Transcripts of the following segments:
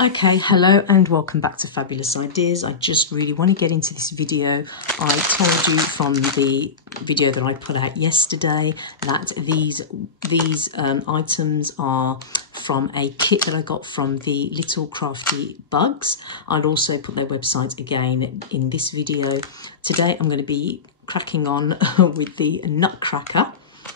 Okay, hello and welcome back to Fabulous Ideas. I just really want to get into this video. I told you from the video that I put out yesterday that these these um, items are from a kit that I got from the Little Crafty Bugs. I'll also put their website again in this video. Today I'm going to be cracking on with the Nutcracker.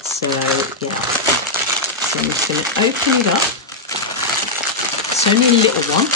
So yeah, so I'm just going to open it up it's only a little one.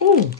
Oh,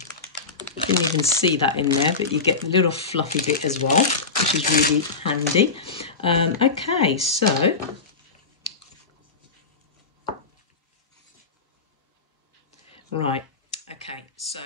didn't even see that in there, but you get a little fluffy bit as well, which is really handy. Um, okay, so right. Okay, so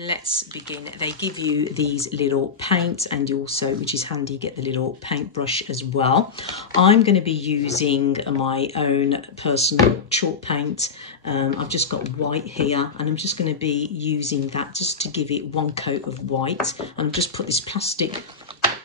let's begin. They give you these little paints and you also, which is handy, get the little paintbrush as well. I'm going to be using my own personal chalk paint. Um, I've just got white here and I'm just going to be using that just to give it one coat of white. And I've just put this plastic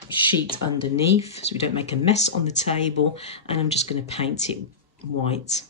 sheet underneath so we don't make a mess on the table and I'm just going to paint it white.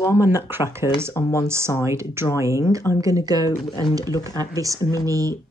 So while my nutcrackers on one side drying, I'm going to go and look at this mini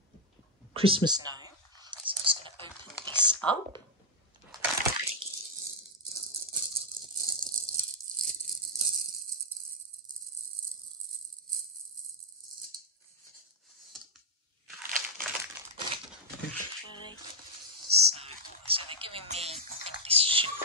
Christmas gnome. So I'm just going to open this up.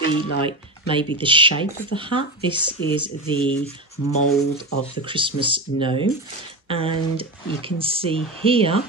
Be like maybe the shape of the hat. This is the mould of the Christmas gnome. And you can see here,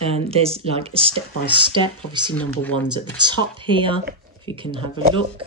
um, there's like a step by step. Obviously, number one's at the top here. If you can have a look.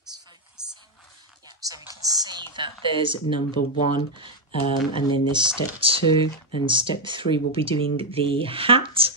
so we can see that there's number one. Um, and then there's step two and step three We'll be doing the hat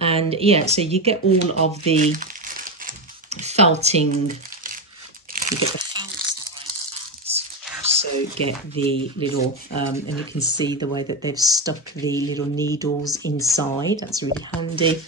and yeah so you get all of the felting you get the also get the little, um, and you can see the way that they've stuck the little needles inside. That's really handy.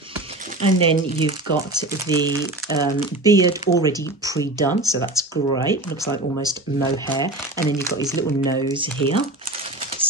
And then you've got the um, beard already pre-done, so that's great. Looks like almost mohair. And then you've got his little nose here.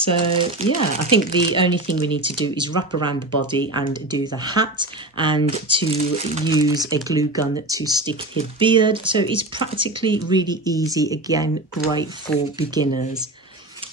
So yeah, I think the only thing we need to do is wrap around the body and do the hat and to use a glue gun to stick his beard. So it's practically really easy. Again, great for beginners.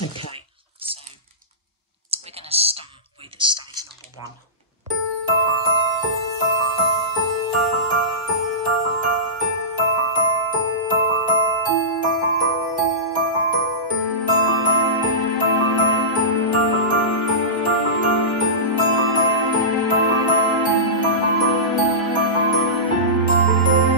Okay.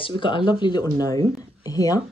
So we've got a lovely little gnome here,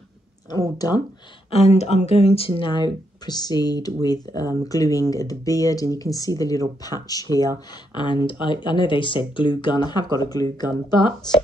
all done. And I'm going to now proceed with um, gluing the beard and you can see the little patch here. And I, I know they said glue gun, I have got a glue gun, but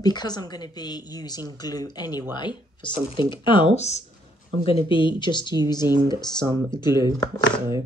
because I'm going to be using glue anyway for something else, I'm going to be just using some glue. So,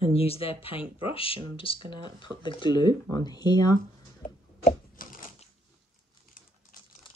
and use their paintbrush and I'm just going to put the glue on here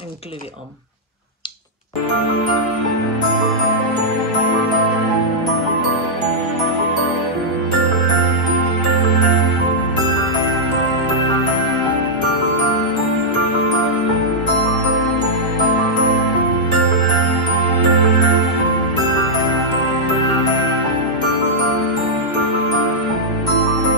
and glue it on.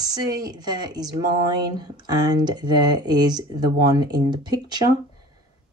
See, there is mine and there is the one in the picture.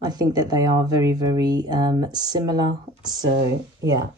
I think that they are very, very um, similar. So, yeah.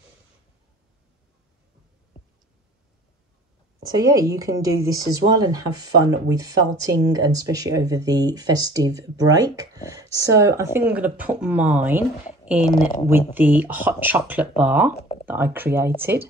So, yeah, you can do this as well and have fun with felting, and especially over the festive break. So, I think I'm going to put mine in with the hot chocolate bar that I created.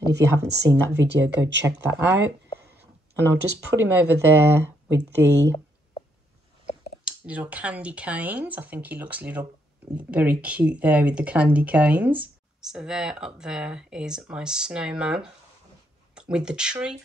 And if you haven't seen that video, go check that out. And I'll just put him over there with the little candy canes. I think he looks a little very cute there with the candy canes. So there up there is my snowman with the tree.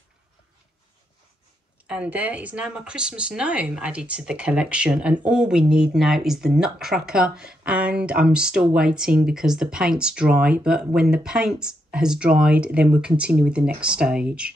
And there is now my Christmas gnome added to the collection. And all we need now is the nutcracker. And I'm still waiting because the paint's dry. But when the paint has dried, then we'll continue with the next stage.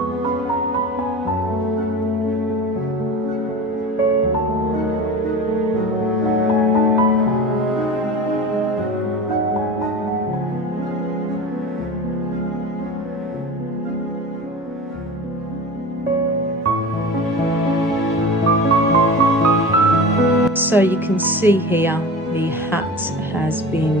So you can see here the hat has been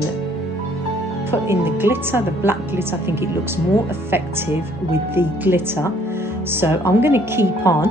put in the glitter, the black glitter. I think it looks more effective with the glitter. So I'm going to keep on.